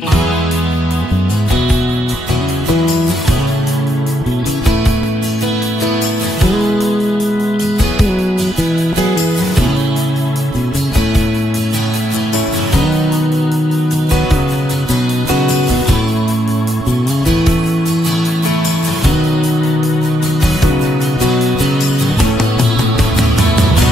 Bye.